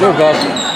Eu gosto.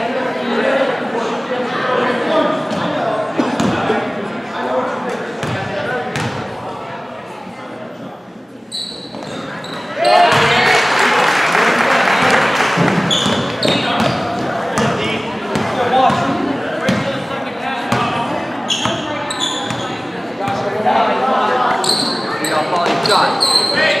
God.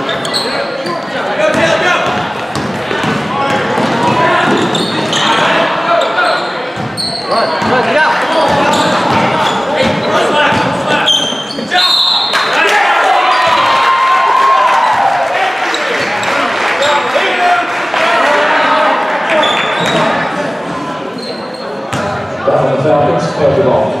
Celtics, play the ball.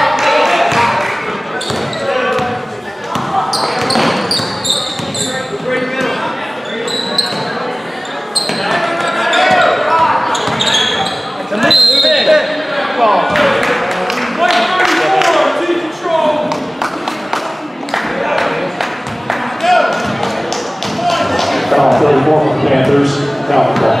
Foul 34 from Panthers. Foul ball.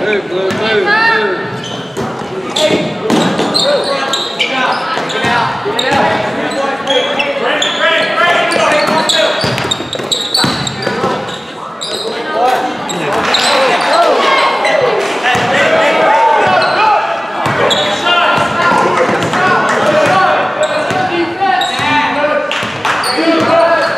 Move, blue, move.